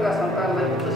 र सन्तानलाई उच्च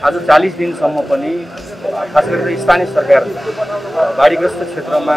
आज चालिस दिनसम्म पनि खास गरेर स्थानीय सरकार बाढीग्रस्त क्षेत्रमा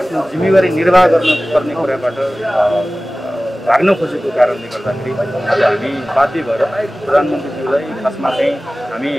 आफ्नो जिम्मेवारी निर्वाह गर्नुपर्ने कुराबाट भाग्न खोजेको कारणले गर्दाखेरि आज हामी बाध्य भएर प्रधानमन्त्रीज्यूलाई खासमा चाहिँ हामी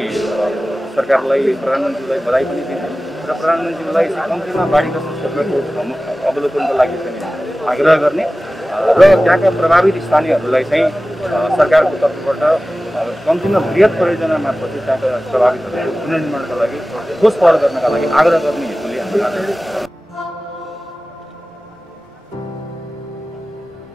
सरकारलाई प्रधानमन्त्रीलाई बधाई पनि दिन्छौँ र प्रधानमन्त्रीलाई चाहिँ कम्तीमा बाढीग्रस्त क्षेत्रको भ्रम- अवलोकनको लागि चाहिँ आग्रह गर्ने र त्यहाँका प्रभावित स्थानीयहरूलाई चाहिँ सरकारको तर्फबाट कम्तीमा बृहत परियोजना मार्फत त्यहाँका प्रभावितहरूको पुनर्निर्माणका लागि ठोस पहल गर्नका लागि आग्रह गर्ने हेतुले हामी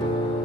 आज